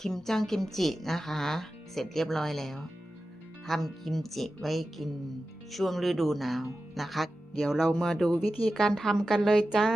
คิมจังกิมจินะคะ เสร็จเรียบร้อยแล้วทำกิมจิไว้กินช่วงฤดูหนาวนะคะ เดี๋ยวเรามาดูวิธีการทำกันเลยจ้า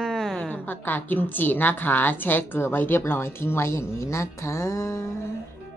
ทำผักกากิมจินะคะ แช่เกลือไว้เรียบร้อยทิ้งไว้อย่างนี้นะคะ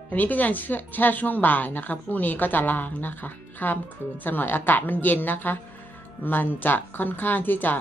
อันนี้พี่จันแช่ช่วงบ่ายนะคะพรุ่งนี้ก็จะล้างนะคะ ข้ามคืนสักหน่อยอากาศมันเย็นนะคะ มันจะค่อนข้างที่จะ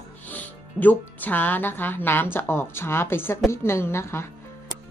ยุบช้านะคะ น้ำจะออกช้าไปสักนิดนึงนะคะ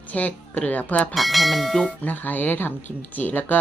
แช่เกลือเพื่อผักให้มันยุบนะคะได้ทำกิมจิแล้วก็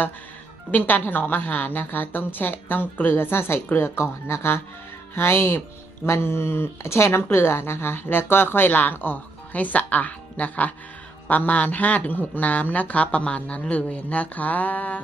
เป็นการถนอมอาหารนะคะ ต้องแช่ต้องเกลือใส่เกลือก่อนนะคะ ให้มันแช่น้ำเกลือนะคะ แล้วก็ค่อยล้างออกให้สะอาดนะคะประมาณ 5-6 น้ำนะคะ ประมาณนั้นเลยนะคะ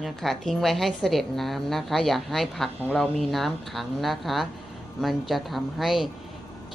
เนี่ยค่ะทิ้งไว้ให้เสด็จน้ำนะคะ อย่าให้ผักของเรามีน้ำขังนะคะ มันจะทำให้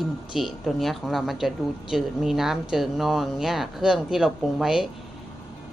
กิมจิตัวเนี้ยของเรามันจะดูจืดมีน้ำเจิงนองเงี้ยเครื่องที่เราปรุงไว้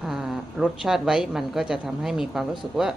อ่ารสชาติไว้มันก็จะทำให้มีความรู้สึกว่า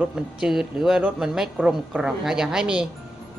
รสมันจืด หรือว่ารสมันไม่กลมกล่อมนะอย่าให้มี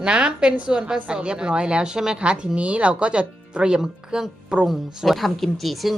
น้ำเป็นส่วนผสมเรียบร้อยแล้วใช่ไหมคะ ทีนี้เราก็จะเตรียมเครื่องปรุงส่วนทำกิมจิซึ่ง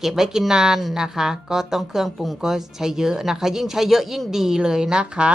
เก็บไว้กินนานนะคะ ก็ต้องเครื่องปรุงก็ใช้เยอะนะคะ ยิ่งใช้เยอะยิ่งดีเลยนะคะ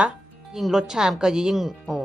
ยิ่งรสชาติก็จะยิ่งโอ้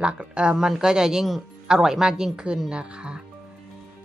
หลักเอ่อมันก็จะยิ่ง อร่อยมากยิ่งขึ้นนะคะ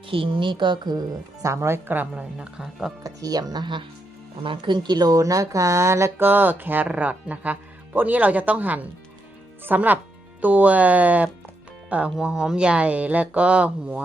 คิงนี่ก็คือ 300 กรัมเลยนะคะ ก็กระเทียมนะคะ ประมาณครึ่งกิโลนะคะ แล้วก็แครอทนะคะ พวกนี้เราจะต้องหั่นสำหรับตัวหัวหอมใหญ่แล้วก็หัว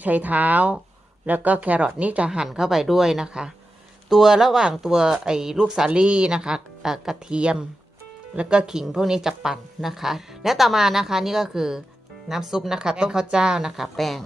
ไชเท้า แล้วก็แครอทนี่จะหั่นเข้าไปด้วยนะคะ ตัวระหว่างตัวไอ้ลูกสาลี่นะคะกระเทียม แล้วก็ขิงพวกนี้จะปั่นนะคะ และต่อมานะคะนี่ก็คือ น้ำซุปนะคะ ต้มข้าวเจ้านะคะ แป้ง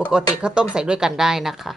ปกติข้าวต้มใส่ด้วยกันได้นะคะ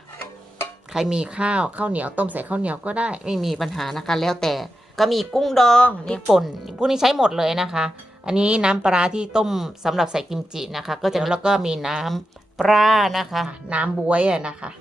ใครมีข้าวข้าวเหนียวต้มใส่ข้าวเหนียวก็ได้ ไม่มีปัญหานะคะ แล้วแต่ก็มีกุ้งดองนี่ป่นพวกนี้ใช้หมดเลยนะคะ อันนี้น้ำปลาร้าที่ต้มสำหรับใส่กิมจินะคะ ก็จะแล้วก็มีน้ำปลานะคะ น้ำบวยอะนะคะ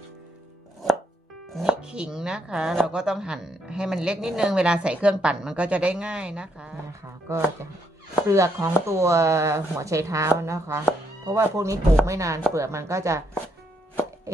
นี่ขิงนะคะ เราก็ต้องหั่นให้มันเล็กนิดนึงเวลาใส่เครื่องปั่นมันก็จะได้ง่ายนะคะนะคะ ก็จะ เปลือกของตัวหัวไชเท้านะคะ เพราะว่าพวกนี้ปลูกไม่นานเปลือกมันก็จะเอ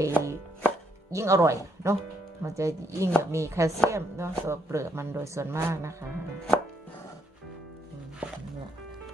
ยิ่งอร่อยเนาะมันจะยิ่งมีแคลเซียมเนาะตัวเปลือกมันโดยส่วนมากนะคะ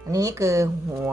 อันนี้คือหัว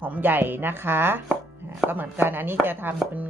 หอมใหญ่นะคะ ก็เหมือนกันอันนี้จะทำเป็น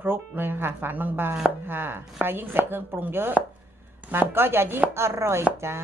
ครุกเลยค่ะฝานบางๆค่ะถ้ายิ่งใส่เครื่องปรุงเยอะ มันก็จะยิ่งอร่อยจ้า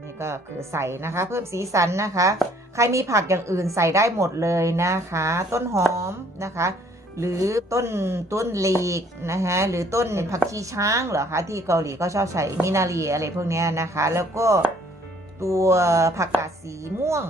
นี่ก็คือใส่นะคะ เพิ่มสีสันนะคะ ใครมีผักอย่างอื่นใส่ได้หมดเลยนะคะ ต้นหอมนะคะ หรือต้นต้นลีกนะคะหรือต้นผักชีช้างเหรอคะที่เกาหลีก็ชอบใช้มินารีอะไรพวกนี้นะคะ แล้วก็ตัวผักกาดสีม่วง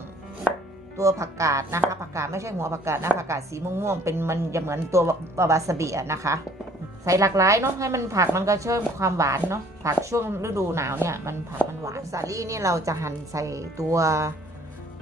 ตัวผักกาดนะคะผักกาดไม่ใช่หัวผักกาดนะผักกาดสีม่วงๆเป็นมันจะเหมือนตัววาซาบิอะนะคะ ใส่หลากหลายเนาะให้มันผักมันก็เช่วยความหวานเนาะผักช่วงฤดูหนาวเนี่ยมันผักมันหวานสาลี่นี่เราจะหั่นใส่ตัว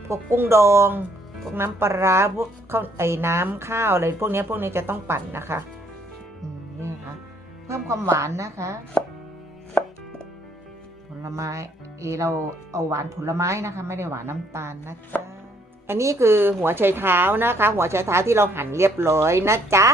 พวกกุ้งดอง พวกน้ำปลาร้าพวกข้าวไอ้น้ำข้าวอะไรพวกนี้พวกนี้จะต้องปั่นนะคะนี่นะคะเพิ่มความหวานนะคะ ผลไม้เออเราเอาหวานผลไม้นะคะ ไม่ได้หวานน้ำตาลนะจ๊ะอันนี้คือหัวไชเท้านะคะ หัวไชเท้าที่เราหั่นเรียบร้อยนะจ๊ะ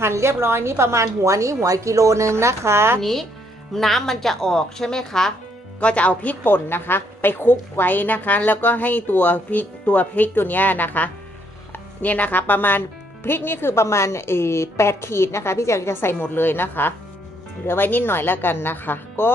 หั่นเรียบร้อยนี้ประมาณหัวนี้หัวกิโลหนึ่งนะคะนี้น้ำมันจะออกใช่ไหมคะ ก็จะเอาพริกป่นนะคะ ไปคลุกไว้นะคะ แล้วก็ให้ตัวพริกตัวพริกตัวนี้นะคะ เนี่ยนะคะประมาณพริกนี่คือประมาณเออแปดขีดนะคะพี่แจงจะใส่หมดเลยนะคะเหลือไว้นิดหน่อยแล้วกันนะคะ ก็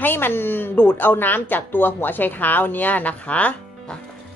ให้มันดูดเอาน้ำจากตัวหัวไชเท้าเนี้ยนะคะ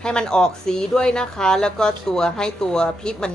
ให้มันออกสีด้วยนะคะ แล้วก็ตัวให้ตัวพริกมัน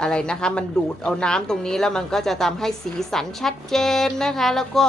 อะไรนะคะมันดูดเอาน้ำตรงนี้แล้วมันก็จะทำให้สีสันชัดเจนนะคะ แล้วก็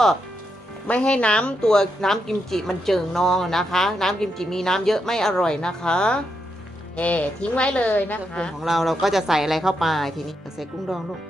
ไม่ให้น้ำตัวน้ำกิมจิมันเจิ่งนองนะคะ น้ำกิมจิมีน้ำเยอะไม่อร่อยนะคะเอทิ้งไว้เลยนะคะของเราเราก็จะใส่อะไรเข้าไปทีนี้ใส่กุ้งดองลูก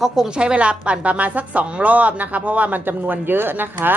ก็คงใช้เวลาปั่นประมาณสักสองรอบนะคะ เพราะว่ามันจำนวนเยอะนะคะ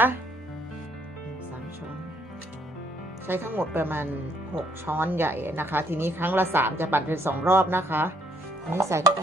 ใช้ทั้งหมดประมาณ 6 ช้อนใหญ่นะคะ ทีนี้ครั้งละ 3 จะปั่นเป็น 2 รอบนะคะอันนี้ใส่ไป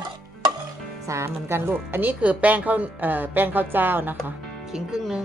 สามเหมือนกันลูก อันนี้คือแป้งข้าวเอ่อแป้งข้าวเจ้านะคะขิงครึ่งหนึง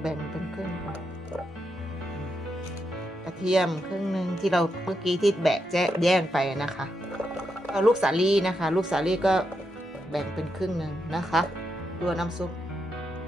แบ่งเป็นครึ่งกระเทียมครึ่งหนึ่งที่เราเมื่อกี้ที่แบกแจ้แย่งไปนะคะลูกสาลี่นะคะ ลูกสาลี่ก็แบ่งเป็นครึ่งหนึ่งนะคะตัวน้ำซุป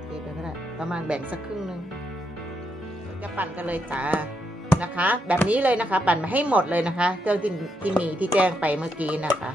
เทไปก็ได้ประมาณแบ่งสักครึ่งหนึ่งจะปั่นกันเลยจ้า นะคะ แบบนี้เลยนะคะ ปั่นมาให้หมดเลยนะคะ เครื่องที่ที่มีที่แจ้งไปเมื่อกี้นะคะ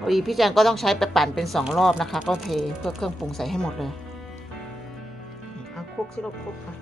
พอดีพี่แจงก็ต้องใช้ไปปั่นเป็นสองรอบนะคะ ก็เทเพื่อเครื่องปรุงใส่ให้หมดเลยเอาคลุกสิลูกคลุกค่ะ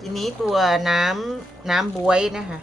ทีนี้ตัวน้ำน้ำบวยนะคะ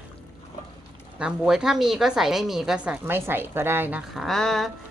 น้ำบวยถ้ามีก็ใส่ไม่มีก็ใส่ไม่ใส่ก็ได้นะคะ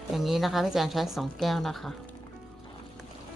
อย่างนี้นะคะพี่แจงใช้สองแก้วนะคะ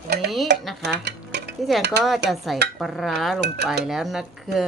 ทีนี้นะคะ พี่แจงก็จะใส่ปลาลงไปแล้วนะคะ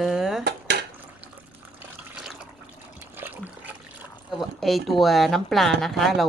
ไอตัวน้ำปลานะคะเรา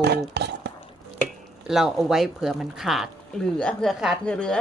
เราเอาไว้เผื่อมันขาดเหลือเผื่อขาดเผื่อเหลือ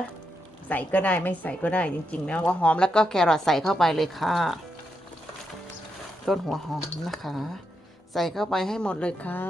ใส่ก็ได้ไม่ใส่ก็ได้จริงๆนะหัวหอมแล้วก็แครอทใส่เข้าไปเลยค่ะ ต้นหัวหอมนะคะ ใส่เข้าไปให้หมดเลยค่ะ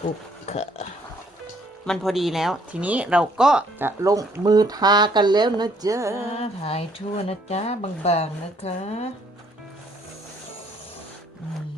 คลุกค่ะ มันพอดีแล้ว ทีนี้เราก็จะลงมือทากันแล้วนะจ๊ะถ่ายทั่วนะจ๊ะบางๆนะคะอืม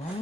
นะ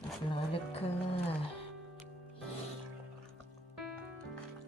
เรียบร้อยแล้วค่ะ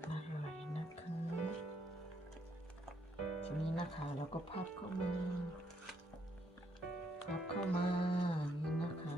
อร่อยนะคะ ทีนี้นะคะเราก็พับเข้ามา เข้ามานี่นะคะ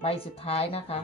ใบสุดท้ายนะคะ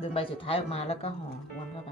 ดึงใบสุดท้ายออกมาแล้วก็ห่อวนเข้าไป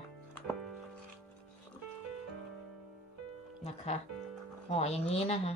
นะคะห่ออย่างนี้นะคะ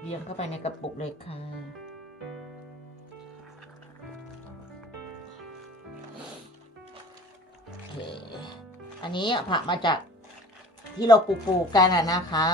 เรียงเข้าไปในกระปุกเลยค่ะโอเคอันนี้ผักมาจากที่เราปลูกๆกันอะนะคะ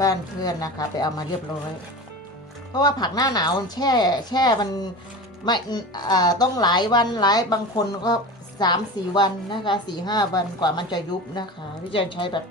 บ้านเพื่อนนะคะ ไปเอามาเรียบร้อย เพราะว่าผักหน้าหนาวมันแช่แช่มันไม่ต้องหลายวันหลายบางคนก็สามสี่วันนะคะสี่ห้าวันกว่ามันจะยุบนะคะพี่เจนใช้แบบ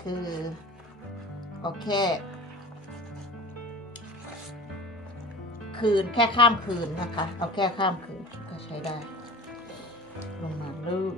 คือเอาแค่คืนแค่ข้ามคืนนะคะ เอาแค่ข้ามคืนก็ใช้ได้ ลงมาลูก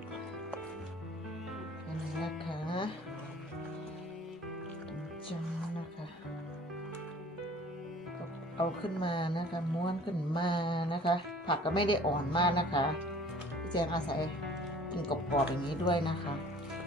เอาขึ้นมานะคะ ม้วนขึ้นมานะคะ ผักก็ไม่ได้อ่อนมากนะคะพี่แจงอาศัยกินกรอบๆอย่างนี้ด้วยนะคะ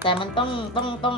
แต่มันต้องต้องต้อง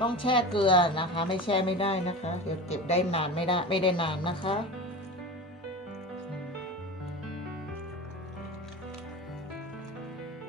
ต้องแช่เกลือนะคะ ไม่แช่ไม่ได้นะคะ เดี๋ยวเก็บได้นานไม่ได้ไม่ได้นานนะคะ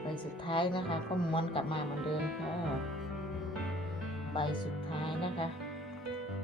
ใบสุดท้ายนะคะ ก็ม้วนกลับมาเหมือนเดิมค่ะ ใบสุดท้ายนะคะ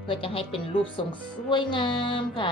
เพื่อจะให้เป็นรูปทรงสวยงามค่ะ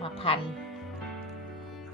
มาพัน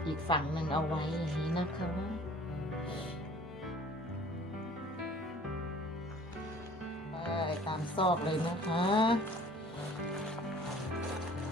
อีกฝั่งหนึ่งเอาไว้อย่างนี้นะคะไปตามซอกเลยนะคะ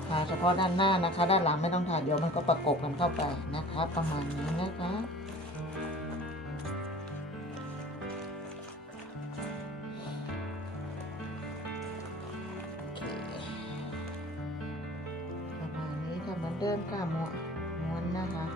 ทาเฉพาะด้านหน้านะคะ ด้านหลังไม่ต้องทาเดี๋ยวมันก็ประกบกันเข้าไปนะคะ ประมาณนี้นะคะ เดิมค่ะม้วนม้วนนะคะ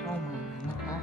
เข้ามานะคะ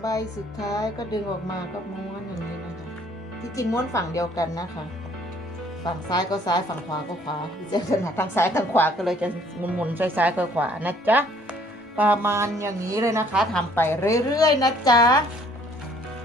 ใบสุดท้ายก็ดึงออกมาก็ม้วนอย่างนี้นะคะ ที่จริงม้วนฝั่งเดียวกันนะคะ ฝั่งซ้ายก็ซ้ายฝั่งขวาก็ขวาที่จะถนัดทางซ้ายทางขวาก็เลยจะหมุนๆซ้ายซ้ายๆขวานะจ๊ะประมาณอย่างนี้เลยนะคะทำไปเรื่อยๆนะจ๊ะ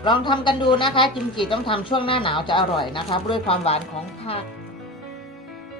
ลองทำกันดูนะคะ กิมจิต้องทำช่วงหน้าหนาวจะอร่อยนะคะด้วยความหวานของผัก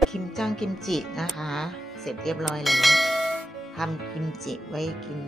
คิมจังกิมจินะคะ เสร็จเรียบร้อยแล้วทำกิมจิไว้กิน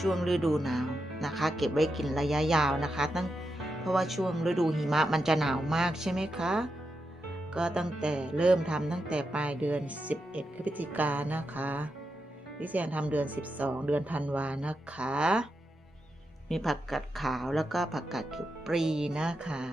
ช่วงฤดูหนาวนะคะ เก็บไว้กินระยะยาวนะคะ ตั้งเพราะว่าช่วงฤดูหิมะมันจะหนาวมากใช่ไหมคะ ก็ตั้งแต่เริ่มทำตั้งแต่ปลายเดือน 11พฤศจิกานะคะวิเศษทำเดือน 12 เดือนธันวานะคะ มีผักกาดขาวแล้วก็ผักกาดเขียวปรีนะคะ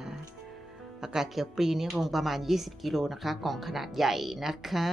ผักกาดเขียวปรีนี่คงประมาณ 20 กิโลนะคะ กล่องขนาดใหญ่นะคะ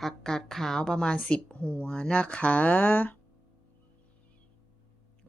ผักกาดขาวประมาณ 10 หัวนะคะ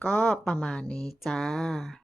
ก็ประมาณนี้จ้า